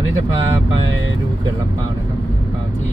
อนนี้จะพาไปดูเขื่อนลำเปาวนะครับลำเปาวที่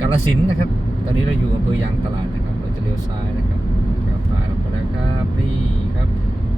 กาฬสินนะครับ ตอนนี้เราอยู่อำเภอยางตลาดนะครับ เราจะเลี้ยวซ้ายนะครับครับผ่านเราไปแล้วครับนี่ครับ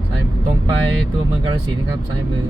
ซ้ายตรงไปตัวเมืองกาฬสินธุ์ครับซ้ายมือ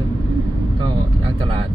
ก็ยางตลาด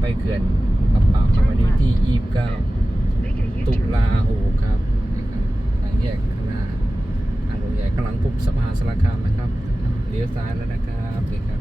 ไปเขื่อนลำเปาวครับวันนี้ที่ยี่สิบเก้าตุลาโหครับนี่ครับทางแยกข้างหน้าทางรถใหญ่ข้างหลังปุ๊บสะพานสารคามนะครับเลี้ยวซ้ายแล้วนะครับนี่ครับ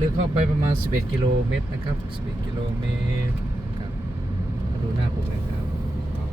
ลือกเข้าไปประมาณ 11 กิโลเมตรนะครับ 11 กิโลเมตรครับมาดูหน้าผมเลยครับ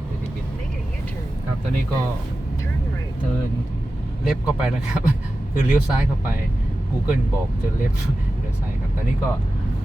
เดี๋ยวที่บินครับตอนนี้ก็เทินเล็บเข้าไปนะครับ คือเลี้ยวซ้ายเข้าไป Google บอกจะเล็บเลี้ยวซ้ายครับ ตอนนี้ก็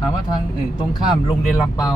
ถามว่าทางตรงข้ามโรงเรียนลำเปา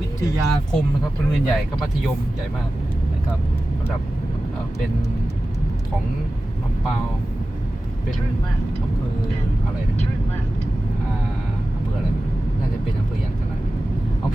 วิทยาคมนะครับเป็นโรงเรียนใหญ่ก็มัธยมใหญ่มากนะครับระดับเป็นของลำเปาเป็น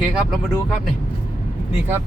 คครับเรามาดูครับนี่นี่ครับ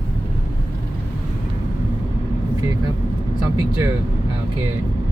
โอเคครับ some picture อ่าโอเค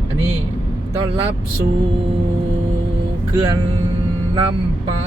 อันนี้ต้อนรับสู่เขื่อนลำเปา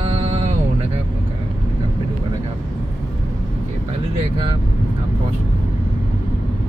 นะครับโอเคครับไปดูกันนะครับ โอเค ไปเรื่อยๆครับ